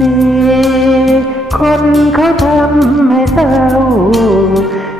มี คนเขาทำให้เศร้า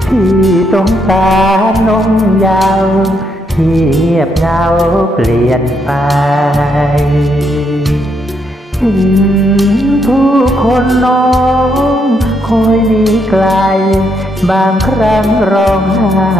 พี่สงสารนงยาวที่เงียบเงาเปลี่ยนไปเห็นผู้คนน้องคอยหนีไกล บางครั้งร้องไห้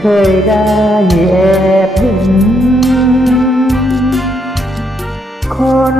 เคยได้แอบเห็นคน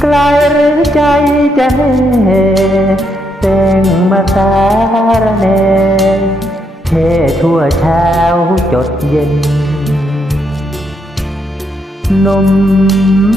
ไกลหรือใจจะแน่แต่งมาสารแน่เททั่วเช้าจดเย็นหนุ่ม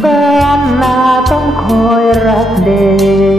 บ้านนาต้องคอยรักเด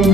น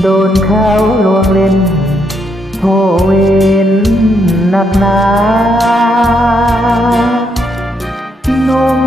โดนเขาลวงเล่นโทเวนหนักหนาหนุ่ม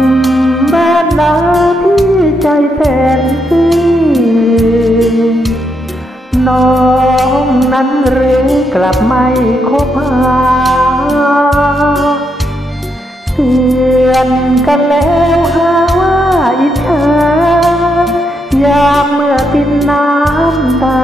บ้านนา ใจแสนซื่น้องนั้นหรือกลับไม่คบหาเตือนกันแล้วหาว่าอิจฉายามเมื่อกินน้ำตา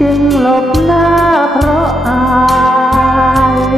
จึงหลบหน้าเพราะอาย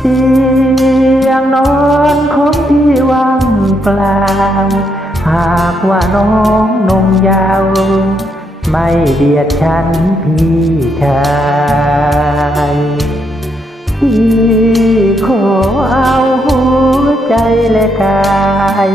เตียงนอนของพี่ว่างเปล่า หากว่าน้องนมยาว ไม่เบียดฉันพี่ชายพี่ขอเอาหัวใจและกาย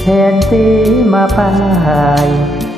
แทนสีมาพาย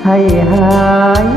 ให้หาย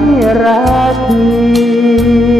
รักที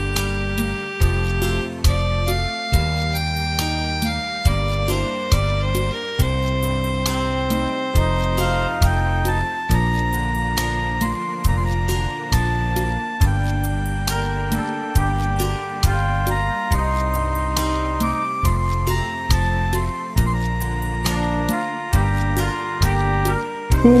เตี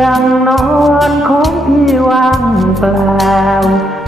ยงนอนของพี่ว่างเปล่า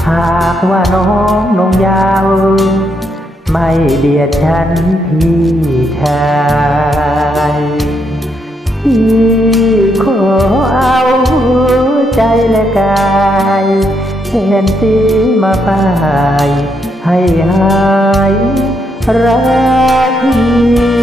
หากว่าน้องนงยาว ไม่เบียดฉันพี่ชายพี่ขอเอาหัวใจและกายแทนสีมาป้ายให้หายรักพี่